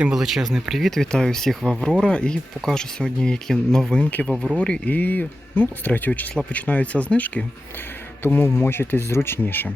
Всім величезний привіт, вітаю всіх в Аврора і покажу сьогодні, які новинки в Аврорі. І ну, з 3 числа починаються знижки, тому вмочитесь зручніше.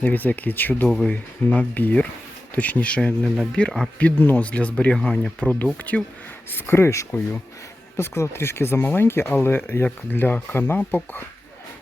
Дивіться, який чудовий набір, точніше, не набір, а піднос для зберігання продуктів з кришкою. Я би сказав, трішки замаленький, але як для канапок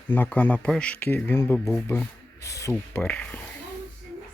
на канапешки він би був би супер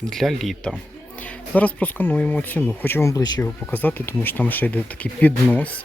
для літа. Зараз проскануємо ціну. Хочу вам ближче його показати, тому що там ще йде такий піднос.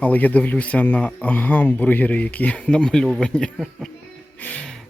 Але я дивлюся на гамбургери, які намальовані.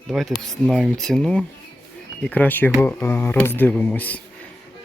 Давайте знаємо ціну і краще його е, роздивимось.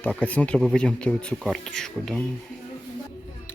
Так, а ціну треба витягнути оцю карточку. Да?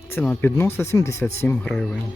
Ціна підноса 77 гривень.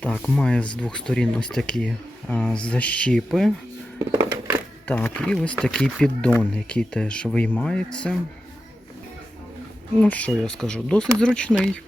Так, має з двох сторін ось такі е, защіпи. Так, і ось такий піддон, який теж виймається. Ну, що я скажу, досить зручний.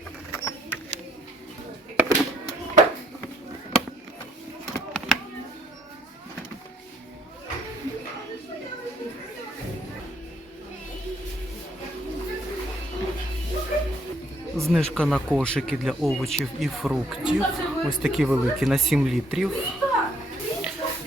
Знижка на кошики для овочів і фруктів. Ось такі великі на 7 літрів.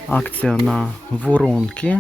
Акція на воронки.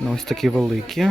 На ось такі великі.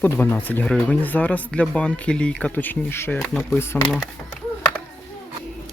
По 12 гривень зараз для банки, лійка, точніше, як написано.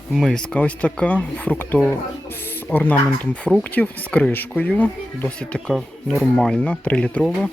Миска ось така, фрукто з орнаментом фруктів, з кришкою. Досить така нормальна, 3-літрова.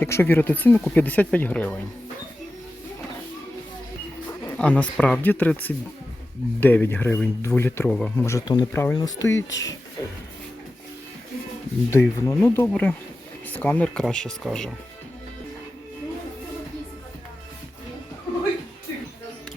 Якщо вірити ціннику, 55 гривень. А насправді 39 гривень 2-літрова. Може то неправильно стоїть. Дивно. Ну добре. Сканер краще скаже.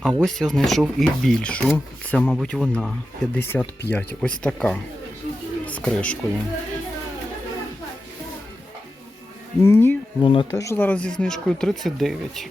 А ось я знайшов і більшу. Це, мабуть, вона. 55. Ось така. З кришкою. Ні, вона теж зараз зі знижкою 39.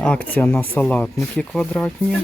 Акція на салатники квадратні.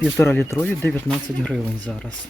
Півтора літрові 19 гривень зараз.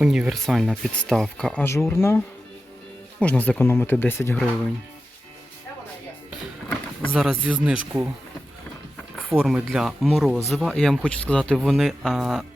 Універсальна підставка ажурна. Можна зекономити 10 гривень. Зараз зі знижку форми для морозива. Я вам хочу сказати, вони,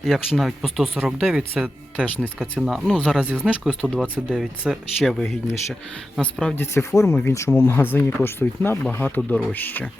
якщо навіть по 149, це теж низька ціна. Ну, зараз зі знижкою 129 це ще вигідніше. Насправді ці форми в іншому магазині коштують набагато дорожче.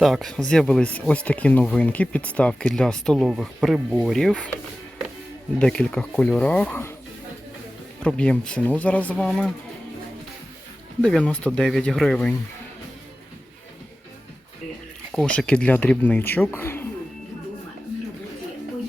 Так, з'явились ось такі новинки, підставки для столових приборів в декількох кольорах. Проб'ємо ціну зараз з вами. 99 гривень. Кошики для дрібничок.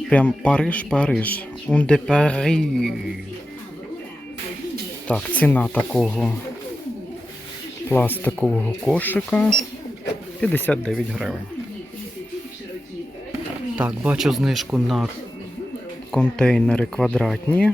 Прям Париж, Париж. De Paris. Так, ціна такого пластикового кошика 59 гривень. Так, бачу знижку на контейнери квадратні.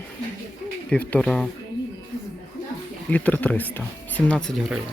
Півтора літр 300, 17 гривень.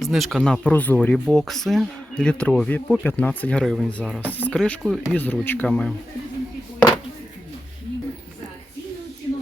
Знижка на прозорі бокси літрові по 15 гривень зараз. З кришкою і з ручками.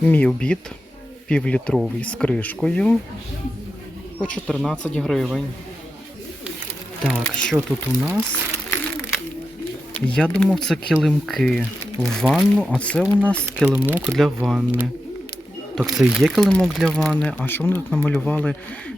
Мілбіт півлітровий з кришкою по 14 гривень. Так, що тут у нас? Я думав, це килимки в ванну, а це у нас килимок для ванни. Так це і є килимок для ванни. А що вони тут намалювали?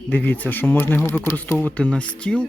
Дивіться, що можна його використовувати на стіл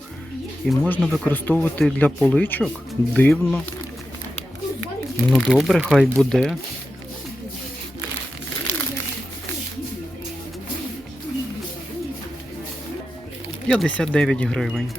і можна використовувати для поличок. Дивно. Ну добре, хай буде. П'ятдесят дев'ять гривень.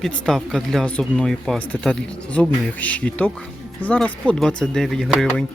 Підставка для зубної пасти та зубних щіток. Зараз по 29 гривень.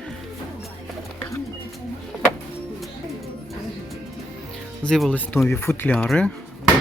З'явились нові футляри.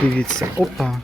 Дивіться, опа.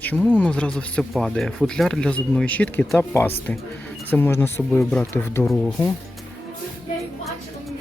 Чому воно зразу все падає? Футляр для зубної щітки та пасти. Це можна з собою брати в дорогу.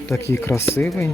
Такий красивий.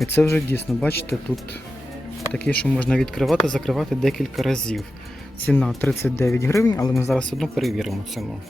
І це вже дійсно, бачите, тут такий, що можна відкривати, закривати декілька разів. ціна 39 гривень, але ми зараз одно перевіримо ціну.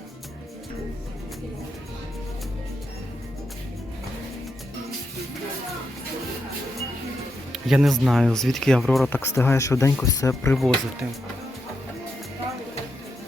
Я не знаю, звідки Аврора так встигає швиденько все привозити.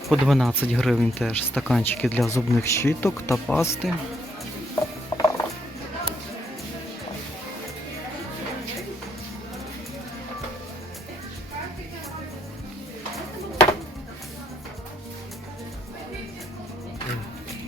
По 12 гривень теж стаканчики для зубних щіток та пасти.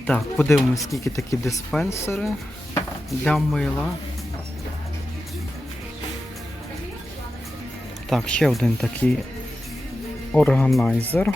Так, подивимось, скільки такі диспенсери для мила. Так, ще один такий органайзер.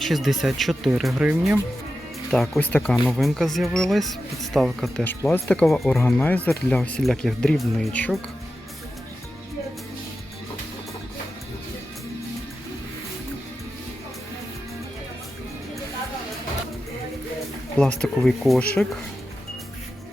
64 гривні. Так, ось така новинка з'явилась. Підставка теж пластикова, органайзер для всіляких дрібничок. Пластиковий кошик.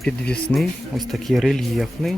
Підвісний, ось такий рельєфний.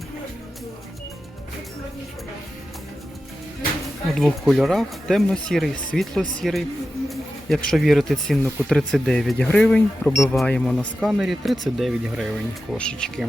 У двох кольорах: темно-сірий, світло-сірий. Якщо вірити ціннику 39 гривень, пробиваємо на сканері 39 гривень кошечки.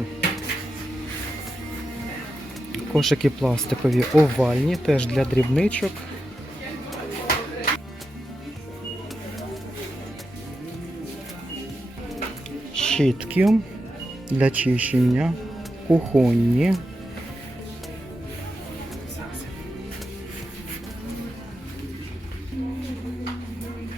Кошики пластикові овальні, теж для дрібничок. Щітки для чищення, кухонні.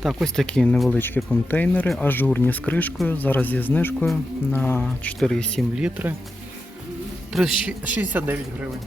Так, ось такі невеличкі контейнери, ажурні з кришкою, зараз зі знижкою на 4,7 літри. 69 гривень.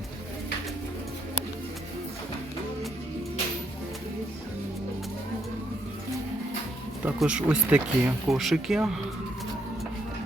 Також ось такі кошики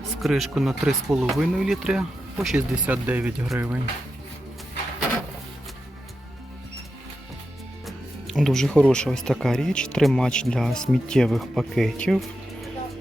з кришкою на 3,5 літри по 69 гривень. Дуже хороша ось така річ, тримач для сміттєвих пакетів,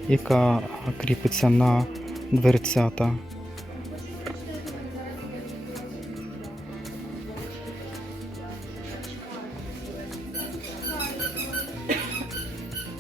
яка кріпиться на дверцята.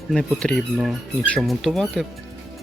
Не потрібно нічого монтувати,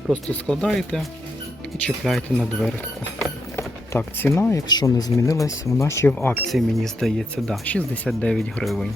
просто складаєте і чіпляєте на дверку. Так, ціна, якщо не змінилась, вона ще в акції, мені здається, да, 69 гривень.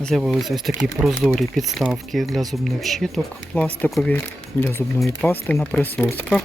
З'явилися ось такі прозорі підставки для зубних щіток пластикові, для зубної пасти на присосках.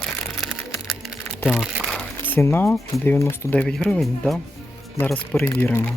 Так, ціна 99 гривень, да? Зараз перевіримо.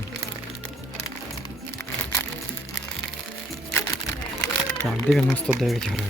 Так, 99 гривень.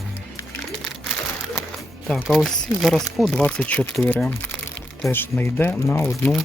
Так, а ось зараз по 24. Теж не йде на одну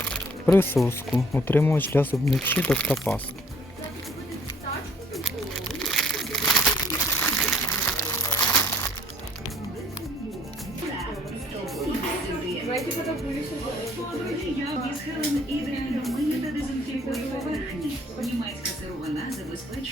присоску. Отримувач для зубних щиток та паст.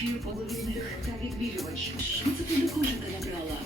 Забезпечує половинних та відбілювач. Що це ти до кошика набрала?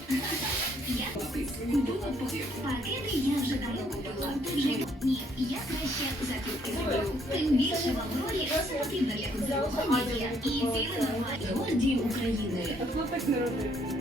Купила повір. Пакети я вже давно купила. Вже ні, я краще закрутки зроблю. Тим більше в Аврорі все потрібно для консервування. І ціни нормальні. Гордії України.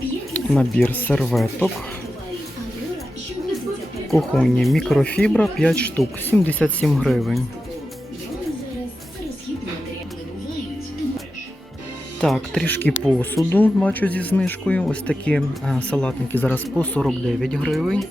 П'ять Набір серветок. Кухонні мікрофібра 5 штук, 77 гривень. Так, трішки посуду бачу зі знижкою. Ось такі е, салатники зараз по 49 гривень.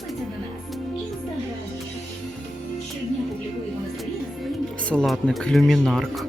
Салатник Люмінарк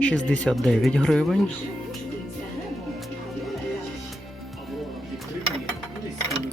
69 гривень.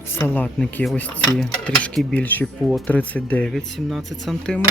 Салатники ось ці трішки більші по 39-17 см.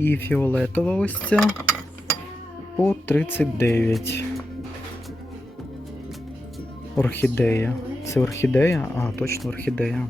І фіолетова ось ця по 39. Орхідея. Це орхідея? А, точно орхідея.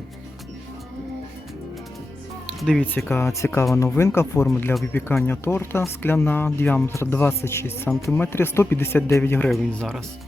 Дивіться, яка цікава новинка. Форма для випікання торта скляна, діаметр 26 см, 159 гривень зараз.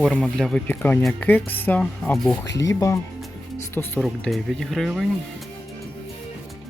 Форма для випікання кекса або хліба 149 гривень.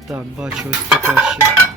Так, бачу ось така ще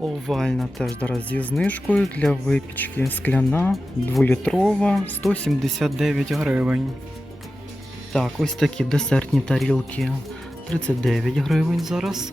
овальна теж зараз зі знижкою для випічки. Скляна, 2-літрова, 179 гривень. Так, ось такі десертні тарілки 39 гривень зараз.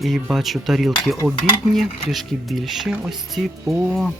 І бачу тарілки обідні, трішки більші. Ось ці по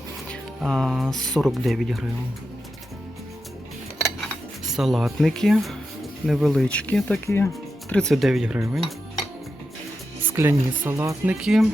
49 гривень. Салатники невеличкі такі, 39 гривень. Скляні салатники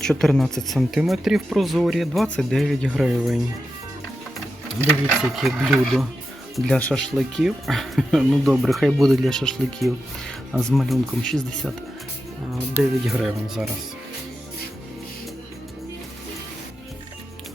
14 см прозорі, 29 гривень. Дивіться, яке блюдо для шашликів. ну добре, хай буде для шашликів. З малюнком 69 гривень зараз.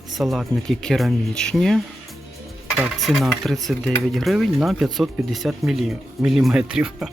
Салатники керамічні. Так, ціна 39 гривень на 550 мілі... міліметрів.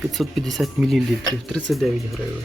550 мілілітрів, 39 гривень.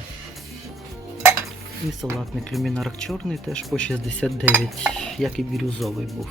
І салатник люмінарк чорний теж по 69, як і бірюзовий був.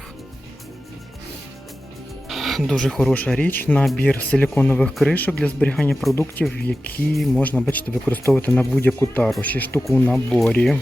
Дуже хороша річ. Набір силіконових кришок для зберігання продуктів, які можна, бачите, використовувати на будь-яку тару. 6 штук у наборі.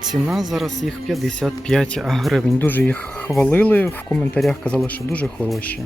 Ціна зараз їх 55 гривень. Дуже їх хвалили, в коментарях казали, що дуже хороші.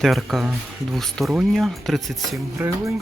Терка двостороння, 37 гривень.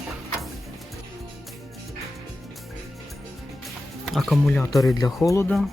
Акумулятори для холода.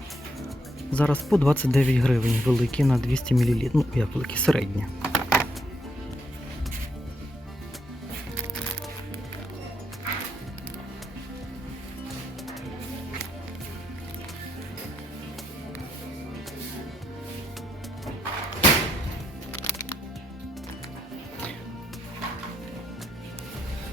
Зараз по 29 гривень, великі на 200 мл. Ну, як великі, середні.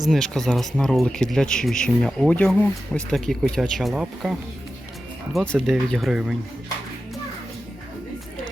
Знижка зараз на ролики для чищення одягу. Ось такі котяча лапка. 29 гривень.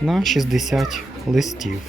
На 60 листів.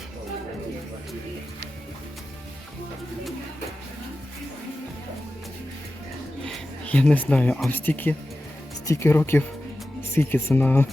Я не знаю, а стільки, стільки років, скільки це на,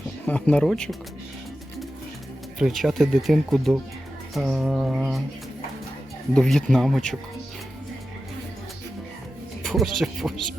на рочок? Привчати дитинку до, а, до в'єтнамочок. Боже, боже.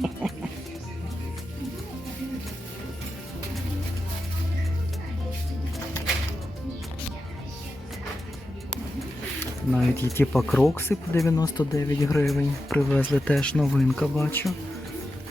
Навіть є типа крокси по 99 гривень. Привезли теж новинка, бачу.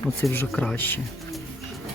Оці вже краще.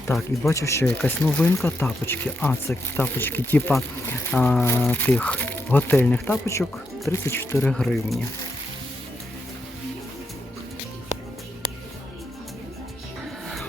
Так, і бачу, що якась новинка тапочки. А, це тапочки, типа тих готельних тапочок 34 гривні.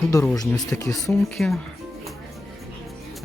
Дорожні ось такі сумки.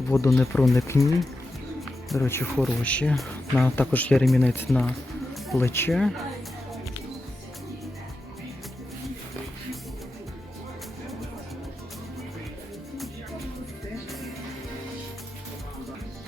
Водонепроникні. До речі, хороші. На, також є ремінець на плече.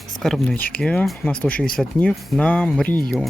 Скарбнички на 160 днів на мрію.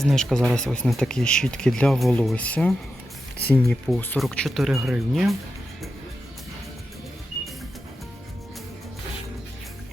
Знижка зараз ось на такі щітки для волосся. Ціні по 44 гривні.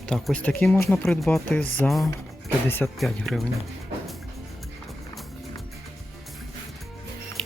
Так, ось такі можна придбати за 55 гривень.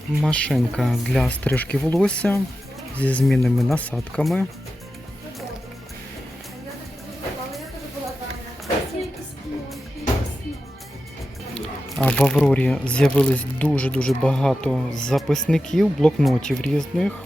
Машинка для стрижки волосся зі змінними насадками. В Аврорі з'явилось дуже-дуже багато записників, блокнотів різних.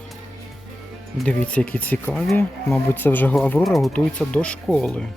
Дивіться, які цікаві. Мабуть, це вже Аврора готується до школи.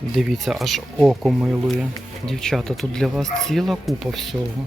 Дивіться, аж око милує. Дівчата, тут для вас ціла купа всього.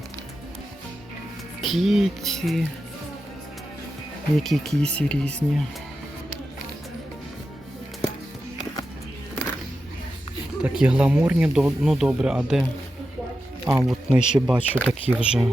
Кіті. Які кісі різні. Такі гламурні, ну добре, а де А, от нижче бачу, такі вже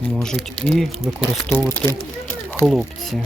можуть і використовувати хлопці.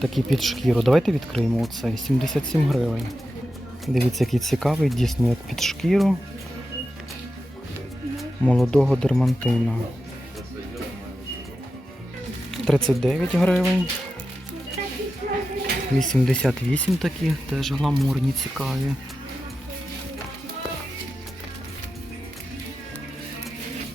Такі під шкіру. Давайте відкриємо оцей. 77 гривень. Дивіться, який цікавий, дійсно як під шкіру молодого дермантина. 39 гривень. 88 такі, теж гламурні, цікаві.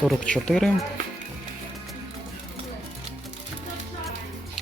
Сорок чотири.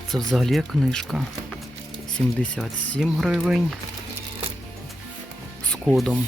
Це взагалі книжка. 77 гривень. З кодом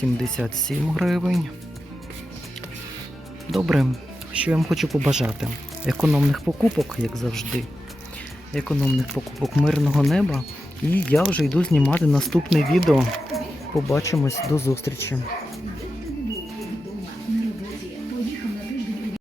77 гривень. Добре, що я вам хочу побажати? Економних покупок, як завжди. Економних покупок мирного неба. І я вже йду знімати наступне відео. Побачимось до зустрічі.